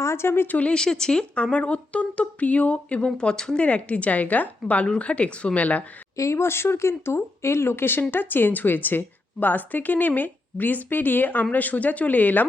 আজ আমি চলে এসেছি আমার অত্যন্ত প্রিয় এবং পছন্দের একটি জায়গা, বালুরঘাট এক্সপো মেলা। এই বছর কিন্তু এর লোকেশনটা চেঞ্জ হয়েছে। বাস থেকে নেমে ব্রিজ পেরিয়ে আমরা সোজা চলে এলাম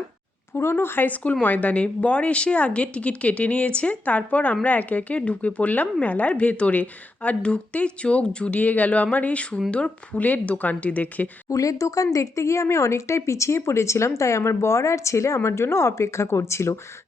পুরনো হাই স্কুল ময়দানে বর এসে আগে টিকিট কেটে নিয়েছে, তারপর আমরা একে একে ঢুকে পড়লাম মেলার ভেতরে। আর ঢুকতেই চোখ জুড়িয়ে গেল আমার এই সুন্দর ফুলের দোকানটি দেখে। ফুলের দোকান দেখতে গিয়ে আমি অনেকটাই পিছিয়ে পড়েছিলাম, তাই আমার বর আর ছেলে আমার জন্য অপেক্ষা করছিল।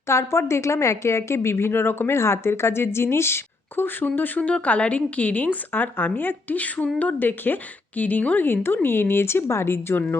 তারপর দেখলাম একে একে বিভিন্ন রকমের হাতের কাজের জিনিস, খুব সুন্দর সুন্দর কালারিং কিরিংস আর আমি একটি সুন্দর দেখে কিরিংও কিন্তু নিয়ে নিয়েছি বাড়ির জন্য।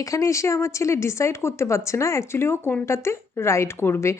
এখানে এসে আমার ছেলে ডিসাইড করতে পারছে না অ্যাকচুয়ালি ও কোনটাতে রাইড করবে।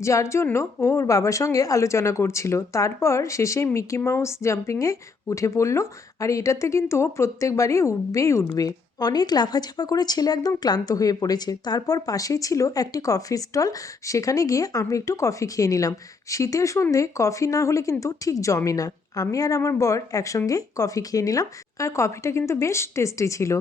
যার জন্য ও ওর বাবার সঙ্গে আলোচনা করছিল। তারপর শেষে মিকি মাউস জাম্পিংয়ে উঠে পড়ল। আর এটাতে কিন্তু ও প্রত্যেকবারই উঠবেই উঠবে। অনেক লাফাঝাপা করে ছেলে একদম ক্লান্ত হয়ে পড়েছে। তারপর পাশেই ছিল একটি কফি স্টল। সেখানে গিয়ে আমরা একটু কফি খেয়ে নিলাম। শীতের সন্ধে কফি না হলে কিন্তু ঠিক জমে না। আমি আর আমার বর একসঙ্গে কফি খেয়ে নিলাম। আর কফিটা কিন্তু বেশ টেস্টি ছিল।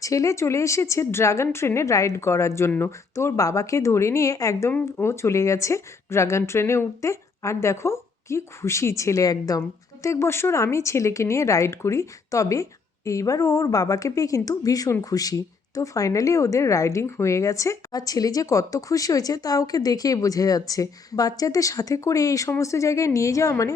ছেলে চলে এসেছে ড্রাগন ট্রেনে রাইড করার জন্য। তোর বাবাকে ধরে নিয়ে একদম ও চলে গেছে। ড্রাগন ট্রেনে উঠতে। আর দেখো, কি খুশি ছেলে একদম। প্রত্যেক বছর আমি ছেলেকে নিয়ে রাইড করি, তবে এইবার ওর বাবাকে পেয়ে কিন্তু ভীষণ খুশি। তো ফাইনালি ওদের রাইডিং হয়ে গেছে। আর ছেলে যে কত খুশি হয়েছে তা ওকে দেখেই বোঝা যাচ্ছে। বাচ্চাদের সাথে করে এই সমস্ত জায়গায় নিয়ে যাওয়া মানে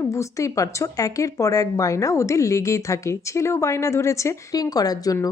বুঝতেই পারছ, একের পর এক বায়না ওদের লেগেই থাকে। ছেলেও বায়না ধরেছে টিং করার জন্য।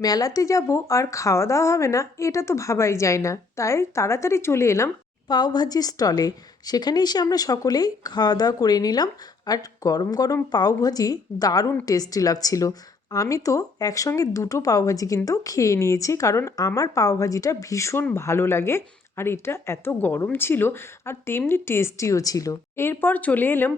মেলাতে যাব আর খাওয়া দাওয়া হবে না, এটা তো ভাবাই যায় না। তাই তাড়াতাড়ি চলে এলাম পাওভাজি স্টলে। সেখানে এসে আমরা সকলেই খাওয়া দাওয়া করে নিলাম আর গরম গরম পাওভাজি দারুণ টেস্টি লাগছিল। আমি তো একসঙ্গে দুটো পাওভাজি কিন্তু খেয়ে নিয়েছি কারণ আমার পাওভাজিটা ভীষণ ভালো লাগে আর এটা এত গরম ছিল আর তেমনি টেস্টিও ছিল। এরপর চলে এলাম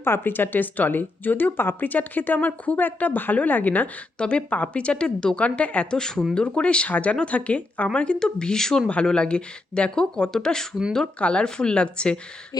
পাপড়ি চাটের স্টলে যদিও পাপড়ি চাট খেতে আমার খুব একটা ভালো লাগে না, তবে পাপড়ি চাটের দোকানটা এত সুন্দর করে সাজানো থাকে, আমার কিন্তু ভীষণ ভালো লাগে। দেখো কতটা সুন্দর কালারফুল লাগছে।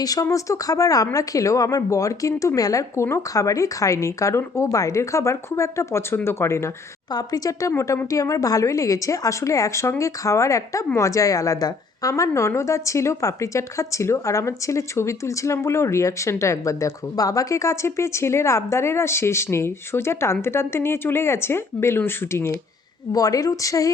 এই সমস্ত খাবার আমরা খেলেও আমার বর কিন্তু মেলার কোনো খাবারই খায়নি, কারণ ও বাইরের খাবার খুব একটা পছন্দ করে না। পাপড়ি চাটটা মোটামুটি আমার ভালোই লেগেছে, আসলে একসঙ্গে খাওয়ার একটা মজাই আলাদা। আমার ননদ ছেলেও পাপড়ি চাট খাচ্ছিল আর আমার ছেলে ছবি তুলছিলাম বলে ওর রিয়াকশনটা একবার দেখো। বাবাকে কাছে পেয়ে ছেলের আবদারের আর শেষ নেই। সোজা টানতে টানতে নিয়ে চলে গেছে বেলুন শুটিংয়ে। বরের উৎসাহে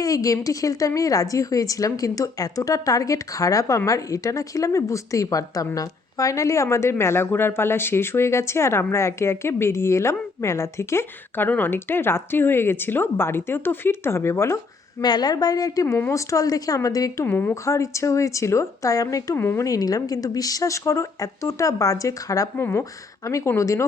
এই গেমটি খেলতে আমি রাজি হয়েছিলাম কিন্তু এতটা টার্গেট খারাপ আমার, এটা না খেলে আমি বুঝতেই পারতাম না। ফাইনালি আমাদের মেলা ঘোরার পালা শেষ হয়ে গেছে আর আমরা একে একে বেরিয়ে এলাম মেলা থেকে। কারণ অনেকটাই রাত্রি হয়ে গেছিল, বাড়িতেও তো ফিরতে হবে, বলো? মেলার বাইরে একটি মোমো স্টল দেখে আমাদের একটু মোমো খাওয়ার ইচ্ছে হয়েছিল, তাই আমরা একটু মোমো নিয়ে নিলাম। কিন্তু বিশ্বাস করো, এতটা বাজে খারাপ মোমো আমি কোনোদিনও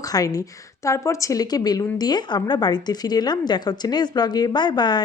খাইনি। তারপর ছেলেকে বেলুন দিয়ে আমরা বাড়িতে ফিরে এলাম। দেখা হচ্ছে নেক্সট ব্লগে বাই বাই